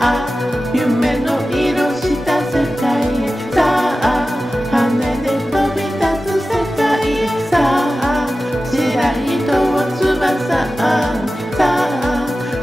あ夢の色した世界へ。さあ羽で飛び立つ世界へ。さあ白い糸を翼さあ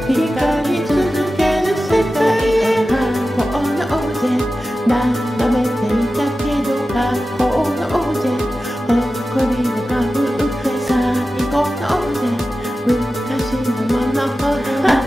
光り続ける世界へ。炎をぜ眺めていたけど炎をぜ誇りをかぶって。最高のぜ昔のものほど。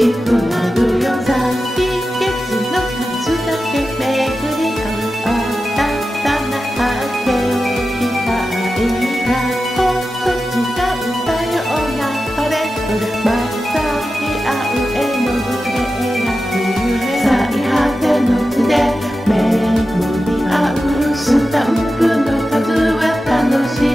Tuhan.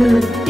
Mm-hmm.